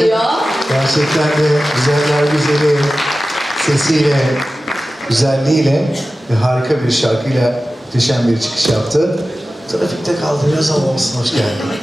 diyor. Gerçekten de güzeller güzeli sesiyle, güzelliğiyle ve harika bir şarkıyla muhteşem bir çıkış yaptı. Trafikte kaldırıyoruz ama olsun hoş geldin.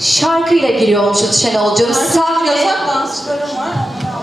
Şarkıyla giriyormuşuz Şenolcuğum. Sahne. Yasak dansçılarım var.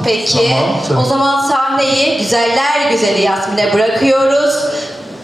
Peki. Tamam, o zaman sahneyi güzeller güzeli Yasmin'e bırakıyoruz.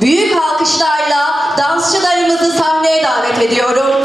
Büyük alkışlarla dansçılarımızı sahneye davet ediyorum.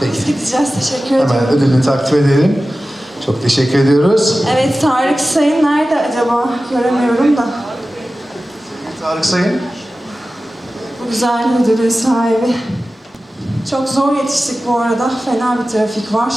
Tamam. Biz Peki. gideceğiz. Teşekkür Hemen ediyorum. ödülünü takdim edelim. Çok teşekkür ediyoruz. Evet Tarık Sayın nerede acaba? Göremiyorum da. Tarık Sayın. Bu güzel ödülün sahibi. Çok zor yetiştik bu arada. Fena bir trafik var.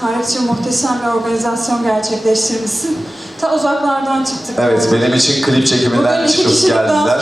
Tarık'cığım muhteşem bir organizasyon gerçekleştirmişsin. Ta uzaklardan çıktık. Evet, benim için klip çekiminden Bugün iki çıkıp geldiler.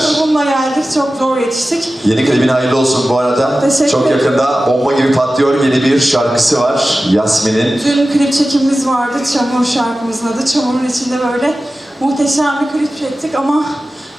Çok zor yetiştik. Yeni klibin hayırlı olsun bu arada. Teşekkür Çok ederim. yakında bomba gibi patlıyor yeni bir şarkısı var Yasmin'in. Dün klip çekimimiz vardı. Çamur şarkımızın adı. Çamurun içinde böyle muhteşem bir klip çektik ama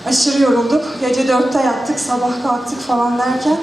aşırı yorulduk. Gece dörtte yattık, sabah kalktık falan derken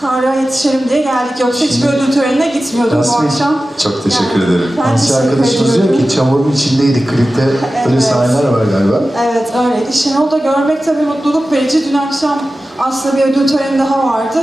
Tarık'a yetişelim diye geldik. Yoksa hiçbir ödül törenine gitmiyordum bu Yasmin, akşam. çok teşekkür Yani ederim. Ben teşekkür arkadaşımız diyor ediyorum. ki çamurun içindeydik klipte. Böyle Evet. sahneler var galiba. Evet öyleydi. Şenol'u da görmek tabii mutluluk verici. Dün akşam aslında bir ödül töreni daha vardı.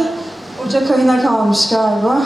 Ocak ayına kalmış galiba.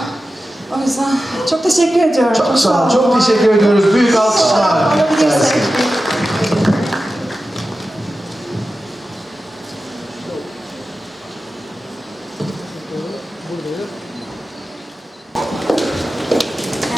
O yüzden çok teşekkür ediyorum. Çok sağ ol. olun. Çok teşekkür ediyoruz. Büyük alkışlar. Alabilirsek.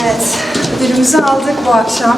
Evet, ödülümüzü aldık bu akşam.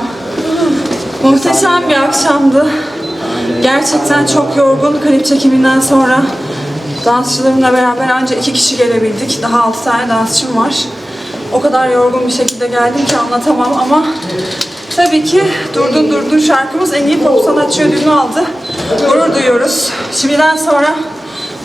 Muhteşem bir akşamdı. Gerçekten çok yorgun klip çekiminden sonra dansçılarımla beraber ancak iki kişi gelebildik. Daha altı tane dansçım var. O kadar yorgun bir şekilde geldim ki anlatamam ama tabii ki Durdun Durdun şarkımız en iyi pop sanatçı ödülünü aldı. Gurur duyuyoruz. Şimdiden sonra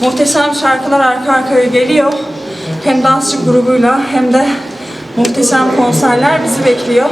muhteşem şarkılar arka arkaya geliyor. Hem dansçı grubuyla hem de muhteşem konserler bizi bekliyor.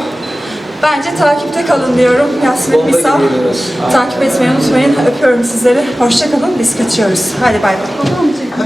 Bence takipte kalın diyorum. Yasmin Misal. Takip etmeyi unutmayın. Öpüyorum sizleri. Hoşçakalın. Biz kaçıyoruz. Hadi bay bay.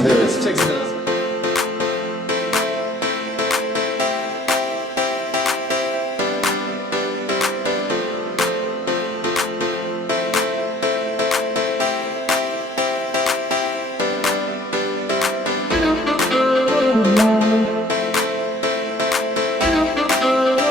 Evet.